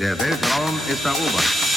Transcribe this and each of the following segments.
Der Weltraum ist erobert.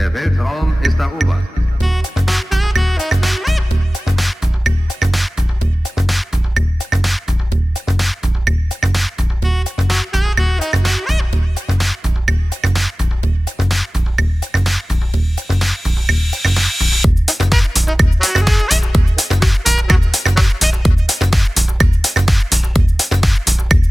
Der Weltraum ist erobert.